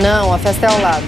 Não, a festa é ao lado.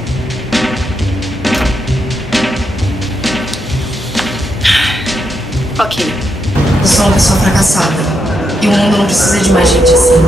Ok. Eu sou uma pessoa fracassada. E o mundo não precisa de mais gente assim.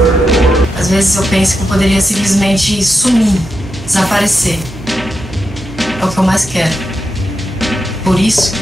Às vezes eu penso que eu poderia simplesmente sumir, desaparecer. É o que eu mais quero. Por isso,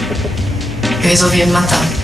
eu resolvi me matar.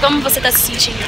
Como você tá se sentindo?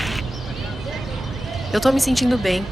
Eu tô me sentindo bem.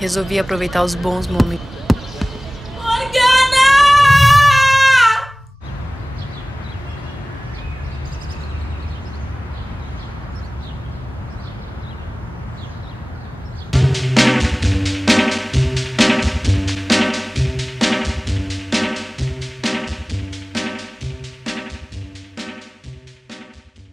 Resolvi aproveitar os bons momentos.